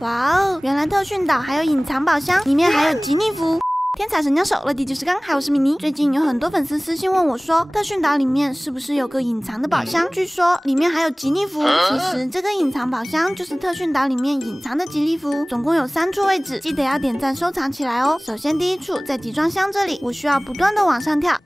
哇哦，原来特训岛还有隐藏宝箱，里面还有吉尼服。天才神枪手乐第九十缸，嗨，我是米妮。最近有很多粉丝私信问我，说特训岛里面是不是有个隐藏的宝箱？据说里面还有吉利服。其实这个隐藏宝箱就是特训岛里面隐藏的吉利服，总共有三处位置，记得要点赞收藏起来哦。首先第一处在集装箱这里，我需要不断的往上跳，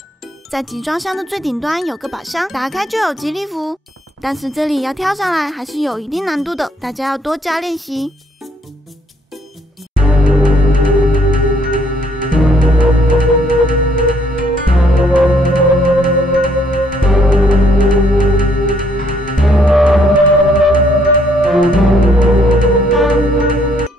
在集装箱的最顶端有个宝箱，打开就有吉利服。但是这里要跳上来还是有一定难度的，大家要多加练习。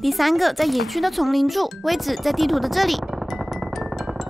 第三个在野区的丛林处，位置在地图的这里。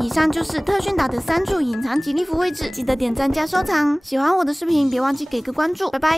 以上就是特训岛的三处隐藏吉利服位置，记得点赞加收藏。喜欢我的视频，别忘记给个关注，拜拜。